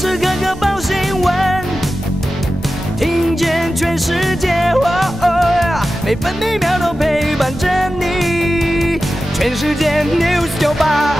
时刻刻报新闻，听见全世界，每分每秒都陪伴着你。全世界 news 九八。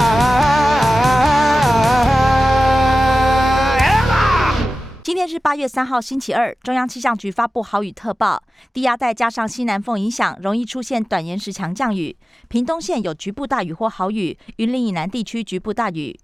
今天是八月三号，星期二。中央气象局发布豪雨特报，低压带加上西南风影响，容易出现短延时强降雨。屏东县有局部大雨或豪雨，云林以南地区局部大雨。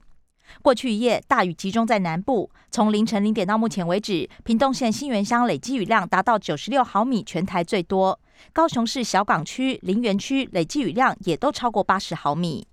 过去一夜大雨集中在南部，从凌晨零点到目前为止，屏东县新园乡累积雨量达到九十六毫米，全台最多。高雄市小港区、林园区累计雨量也都超过八十毫米。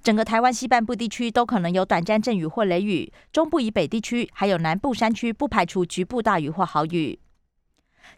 整个台湾西半部地区都可能有短暂阵雨或雷雨，中部以北地区还有南部山区不排除局部大雨或豪雨。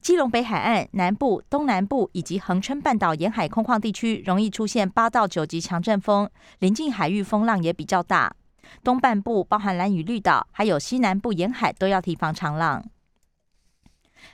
基隆北海岸、南部、东南部以及恒春半岛沿海空旷地区容易出现八到九级强阵风，临近海域风浪也比较大。东半部包含蓝屿绿岛，还有西南部沿海都要提防长浪。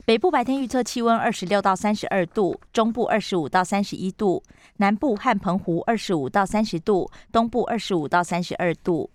北部白天预测气温二十六到三十二度，中部二十五到三十一度，南部和澎湖二十五到三十度，东部二十五到三十二度。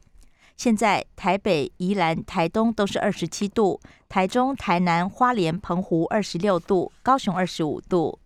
现在台北、宜兰、台东都是二十七度，台中、台南、花莲、澎湖二十六度，高雄二十五度。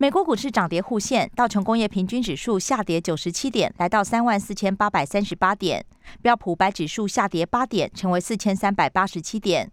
美国股市涨跌互现，道琼工业平均指数下跌九十七点，来到三万四千八百三十八点；标普白指数下跌八点，成为四千三百八十七点；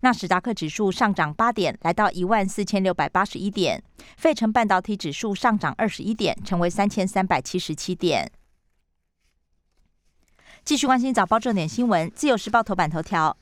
纳斯达克指数上涨八点，来到一万四千六百八十一点；费城半导体指数上涨二十一点，成为三千三百七十七点。继续关心早报重点新闻，《自由时报》头版头条：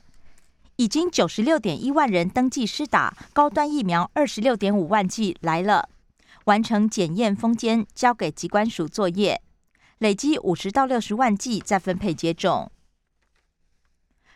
已经九十六点一万人登记施打高端疫苗，二十六点五万剂来了。完成检验封监，交给机关署作业，累积五十到六十万剂再分配接种。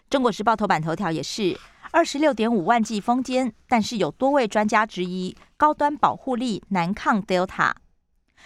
中国时报头版头条也是二十六点五万剂封监，但是有多位专家质疑高端保护力难抗 Delta，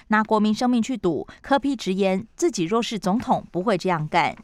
拿国民生命去赌，柯批直言自己若是总统不会这样干。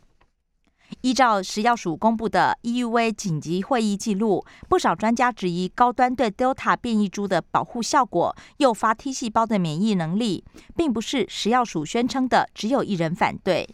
依照食药署公布的 EUV 紧急会议记录，不少专家质疑高端对 Delta 变异株的保护效果，诱发 T 细胞的免疫能力，并不是食药署宣称的，只有一人反对。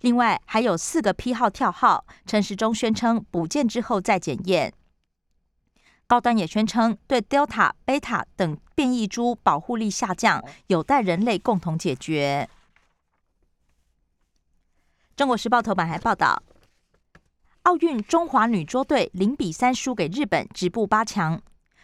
另外还有四个批号跳号，陈时中宣称补件之后再检验。高端也宣称对 Delta、Beta 等变异株保护力下降，有待人类共同解决。中国时报头版还报道，奥运中华女桌队零比三输给日本，止步八强。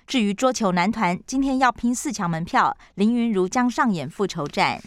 至于桌球男团，今天要拼四强门票，林云如将上演复仇战。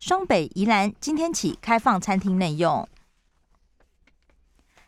双北宜兰今天起开放餐厅内用。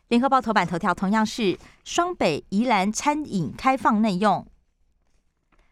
联合报头版头条同样是双北宜兰餐饮开放内用。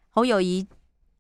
侯友谊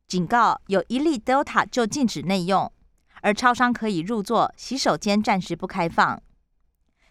警告，有一例 Delta 就禁止内用。而超商可以入座，洗手间暂时不开放。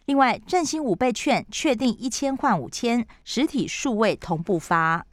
另外，振兴五倍券确定一千换五千，实体数位同步发。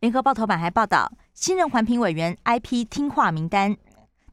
联合报头版还报道，新任环评委员 IP 听话名单，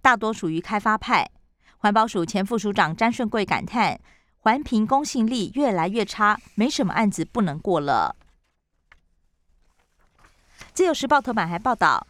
大多属于开发派。环保署前副署长詹顺贵感叹，环评公信力越来越差，没什么案子不能过了。自由时报头版还报道。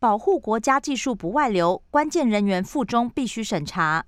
保护国家技术不外流，关键人员附中必须审查。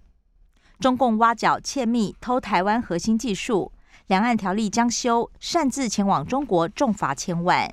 中共挖角窃密偷台湾核心技术，两岸条例将修，擅自前往中国重罚千万。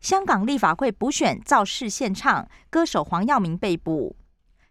香港立法会补选造势现场，歌手黄耀明被捕，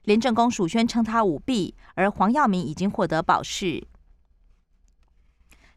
廉政公署宣称他舞弊，而黄耀明已经获得保释。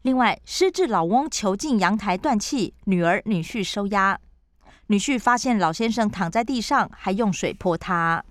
另外，失智老翁囚禁阳台断气，女儿女婿收押。女婿发现老先生躺在地上，还用水泼他。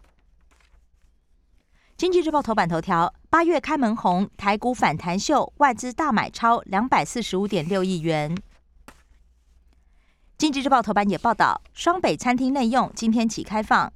经济日报头版头条：八月开门红，台股反弹秀，外资大买超两百四十五点六亿元。经济日报头版也报道，双北餐厅内用今天起开放，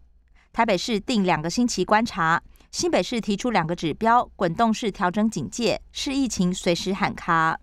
台北市定两个星期观察，新北市提出两个指标，滚动式调整警戒，视疫情随时喊卡。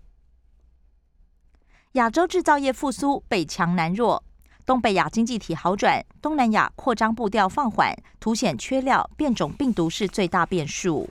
亚洲制造业复苏，北强南弱。东北亚经济体好转，东南亚扩张步调放缓，凸显缺料、变种病毒是最大变数。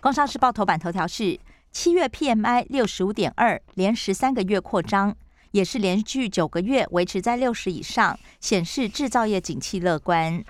工商时报头版头条是七月 PMI 六十五点二，连十三个月扩张，也是连续九个月维持在六十以上，显示制造业景气乐观。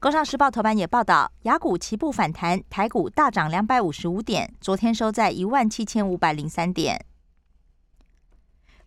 工商时报头版也报道，雅股齐步反弹，台股大涨两百五十五点，昨天收在一万七千五百零三点。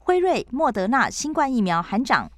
辉瑞、莫德纳新冠疫苗含涨，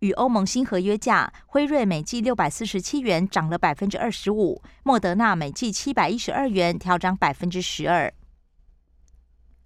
与欧盟新合约价，辉瑞每剂六百四十七元，涨了百分之二十五；莫德纳每剂七百一十二元，调涨百分之十二。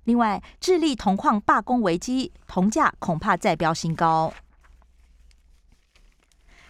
另外，智利铜矿罢工危机，铜价恐怕再飙新高。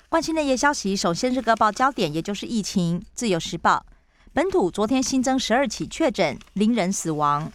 关心内页消息，首先是各报焦点，也就是疫情。自由时报本土昨天新增十二起确诊，零人死亡。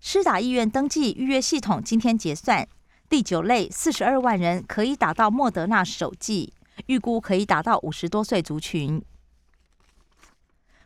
施打意愿登记预约系统今天结算，第九类四十二万人可以打到莫德纳首剂，预估可以打到五十多岁族群。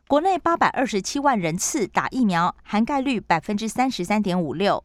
国内八百二十七万人次打疫苗，涵盖率百分之三十三点五六，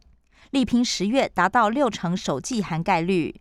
力拼十月达到六成首剂涵盖率。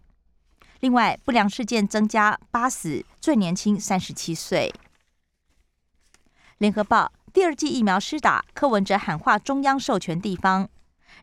另外，不良事件增加八死，最年轻三十七岁。联合报第二季疫苗施打，柯文哲喊话中央授权地方。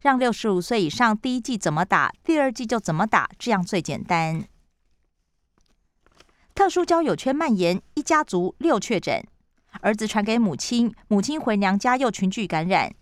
让六十五岁以上第一季怎么打，第二季就怎么打，这样最简单。特殊交友圈蔓延，一家族六确诊，儿子传给母亲，母亲回娘家又群聚感染。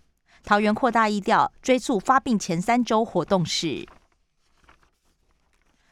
桃园扩大疫调，追溯发病前三周活动史。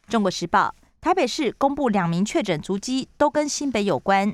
中国时报台北市公布两名确诊足迹，都跟新北有关。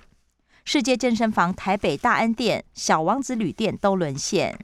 世界健身房台北大安店、小王子旅店都沦陷。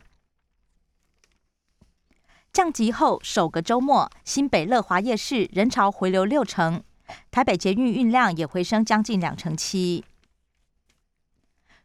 降级后首个周末，新北乐华夜市人潮回流六成，台北捷运运量也回升将近两成七。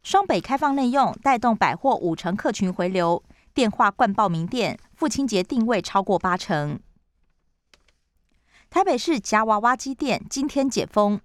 双北开放内用，带动百货五成客群回流，电话灌爆名店，父亲节定位超过八成。台北市夹娃娃机店今天解封，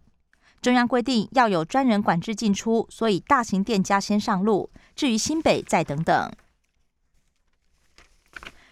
中央规定要有专人管制进出，所以大型店家先上路，至于新北再等等。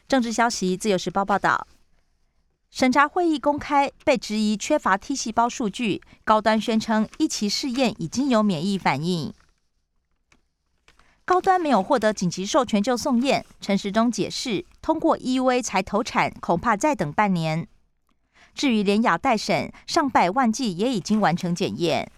政治消息，《自由时报》报道，审查会议公开被质疑缺乏 T 细胞数据，高端宣称一期试验已经有免疫反应。高端没有获得紧急授权就送验，陈时中解释，通过 EUA 才投产，恐怕再等半年。至于连雅待审，上百万剂也已经完成检验。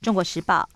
中国时报。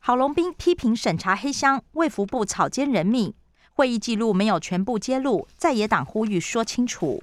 郝龙斌批评审查黑箱，卫福部草菅人命，会议记录没有全部揭露，在野党呼吁说清楚。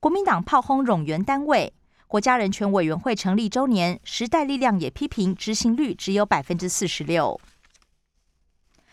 国民党炮轰冗员单位，国家人权委员会成立周年，时代力量也批评执行率只有百分之四十六。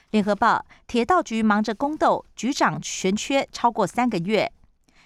联合报铁道局忙着宫斗，局长悬缺超过三个月，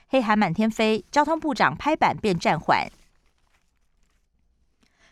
黑函满天飞，交通部长拍板便暂缓。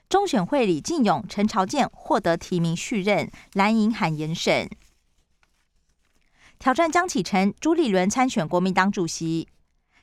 中选会李进勇、陈朝建获得提名续任，蓝营喊严审。挑战江启臣、朱立伦参选国民党主席。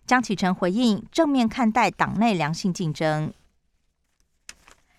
江启臣回应正面看待党内良性竞争。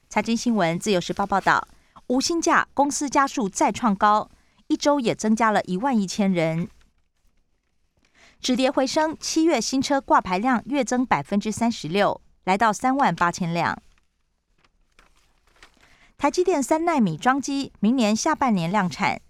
财经新闻自由时报报道，无薪假公司家数再创高，一周也增加了一万一千人。止跌回升，七月新车挂牌量月增百分之三十六，来到三万八千辆。台积电三纳米装机明年下半年量产，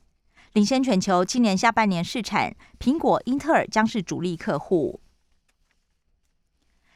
领先全球。今年下半年试产，苹果、英特尔将是主力客户。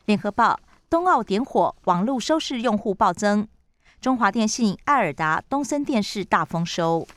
联合报：冬奥点火，网络收视用户暴增。中华电信、艾尔达、东森电视大丰收。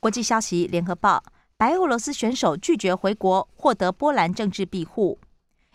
国际消息：联合报：白俄罗斯选手拒绝回国，获得波兰政治庇护，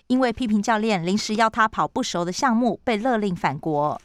因为批评教练临时要他跑不熟的项目，被勒令返国。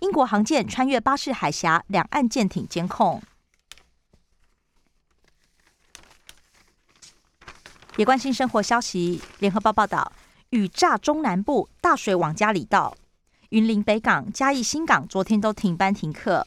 英国航舰穿越巴士海峡，两岸舰艇监控。也关心生活消息，联合报报道：雨炸中南部，大水往家里倒。云林北港、嘉义新港昨天都停班停课。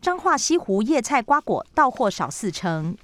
彰化西湖叶菜瓜果到货少四成。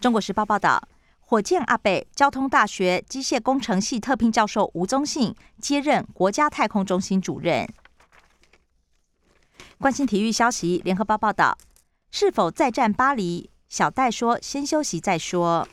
中国时报报道。火箭阿贝交通大学机械工程系特聘教授吴宗信接任国家太空中心主任。关心体育消息，联合报报道：是否再战巴黎？小戴说：“先休息再说。”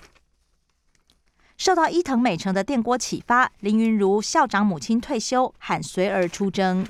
受到伊藤美诚的电锅启发，林云如校长母亲退休，喊随而出征。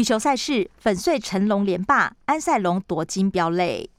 羽球赛事，粉碎成龙连霸，安赛龙夺金标泪。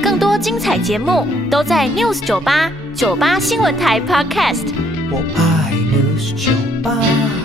更多精彩节目都在 News 九八九八新闻台 Podcast。我爱 News 酒吧。